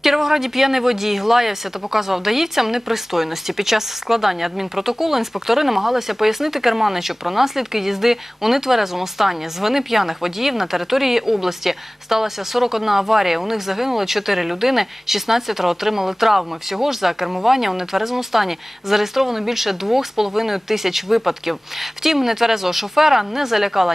Кіровограді п'яний водій лаявся та показував даївцям непристойності. Під час складання адмінпротоколу інспектори намагалися пояснити керманичу про наслідки їзди у нетверезому стані. З вини п'яних водіїв на території області сталася 41 аварія. У них загинули 4 людини, 16 отримали травми. Всього ж за кермування у нетверезому стані зареєстровано більше 2,5 тисяч випадків. Втім, нетверезого шофера не залякала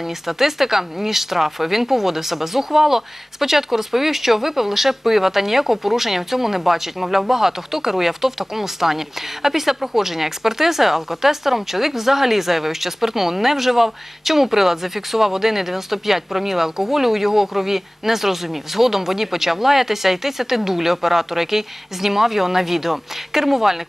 ні статистика, ні штрафи. Він поводив себе зухвало. Спочатку розповів, що випив лише пива та ніякого порушення в цьому не бачить. Мовляв, багато хто керує авто в такому стані. А після проходження експертизи алкотестером чоловік взагалі заявив, що спиртного не вживав. Чому прилад зафіксував 1,95 проміли алкоголю у його крові, не зрозумів. Згодом водій почав лаятися і тицяти дулі оператора, який знімав його на відео. Кермувальник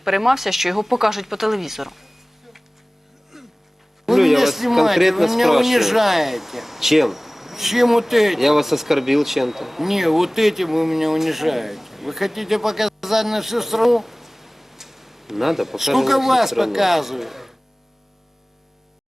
переймався, що його покажуть по телевізору. Вы меня снимаете, вы меня унижаете. Чем? Чем вот этим? Я вас оскорбил чем-то? Не, вот этим вы меня унижаете. Вы хотите показать на всю страну? Надо показывать Сколько всю вас страну. показывают?